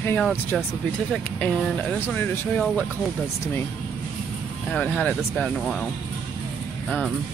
Hey y'all, it's Jess with Beatific, and I just wanted to show y'all what cold does to me. I haven't had it this bad in a while. Um,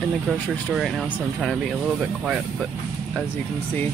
in the grocery store right now, so I'm trying to be a little bit quiet, but as you can see,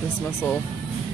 this muscle,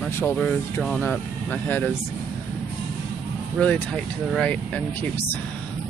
my shoulder is drawn up, my head is really tight to the right and keeps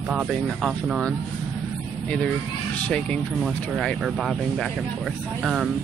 bobbing off and on either shaking from left to right or bobbing back and forth. Um,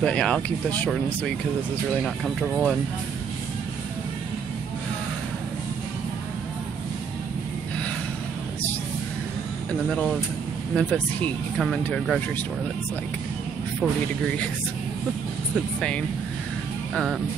but yeah, I'll keep this short and sweet because this is really not comfortable and in the middle of Memphis heat, you come into a grocery store that's like 40 degrees. it's insane. Um,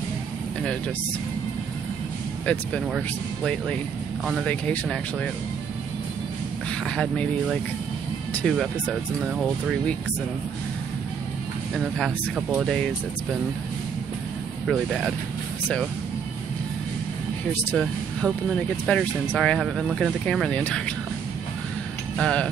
and it just, it's been worse lately. On the vacation, actually, I had maybe like two episodes in the whole three weeks, and in the past couple of days, it's been really bad. So here's to hoping that it gets better soon. Sorry, I haven't been looking at the camera the entire time. Uh,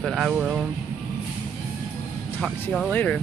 but I will talk to y'all later.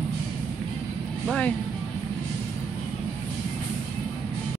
Bye.